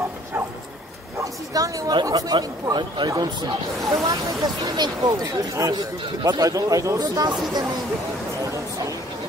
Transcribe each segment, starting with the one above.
This is the only one with swimming pool. I, I don't see. The one with the swimming pool. Yes, but I don't. I don't You see. don't see the name.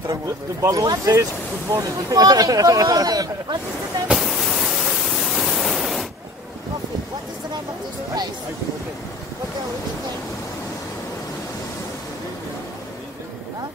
The balloon says good morning. Good morning, good morning. What is the name? Coffee. What is the name of this place? Which name? Huh?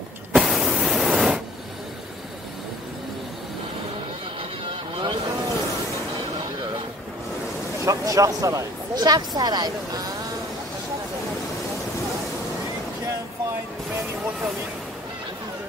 Şah Saray.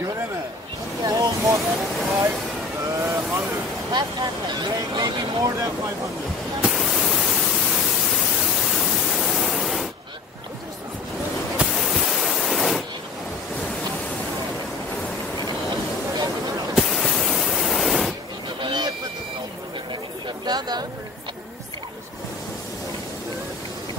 göreme. Almost 500. Maybe more than 500. Да, да.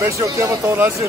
more than five hundred. Да, да. Beş yok ya to nas je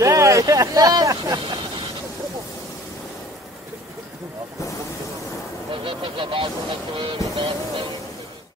Yeah.